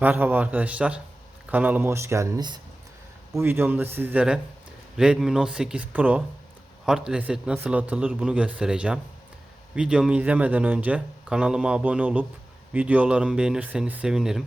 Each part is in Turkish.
Merhaba arkadaşlar. Kanalıma hoş geldiniz. Bu videomda sizlere Redmi Note 8 Pro hard reset nasıl atılır bunu göstereceğim. Videomu izlemeden önce kanalıma abone olup videolarımı beğenirseniz sevinirim.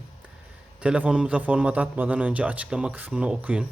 Telefonumuza format atmadan önce açıklama kısmını okuyun.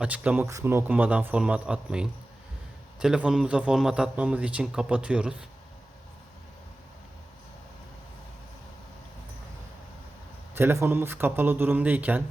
Açıklama kısmını okumadan format atmayın. Telefonumuza format atmamız için kapatıyoruz. Telefonumuz kapalı durumdayken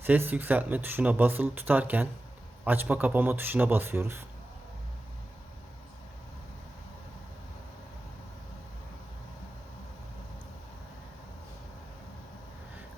ses yükseltme tuşuna basılı tutarken açma kapama tuşuna basıyoruz.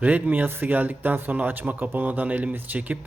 Redmi yazısı geldikten sonra açma kapamadan elimizi çekip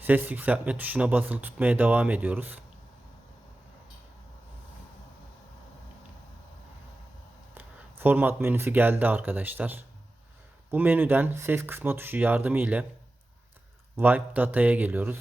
ses yükseltme tuşuna basılı tutmaya devam ediyoruz. Format menüsü geldi arkadaşlar. Bu menüden ses kısma tuşu yardımı ile Wipe Data'ya geliyoruz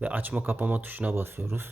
ve açma kapama tuşuna basıyoruz.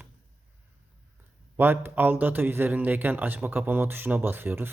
Wipe All Data üzerindeyken açma kapama tuşuna basıyoruz.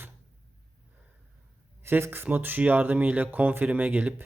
Ses kısma tuşu yardımı ile Confirm'e gelip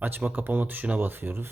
açma kapama tuşuna basıyoruz.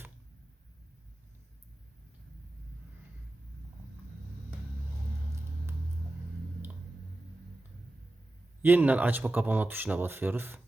Yeniden açma kapama tuşuna basıyoruz.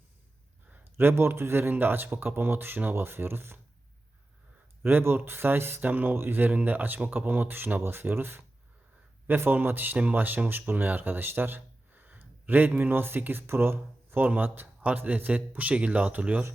Reboot üzerinde açma kapama tuşuna basıyoruz. Reboot Size System Now üzerinde açma kapama tuşuna basıyoruz. Ve format işlemi başlamış bulunuyor arkadaşlar. Redmi Note 8 Pro format hard reset bu şekilde atılıyor.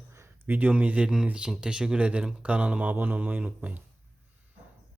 Videomu izlediğiniz için teşekkür ederim. Kanalıma abone olmayı unutmayın.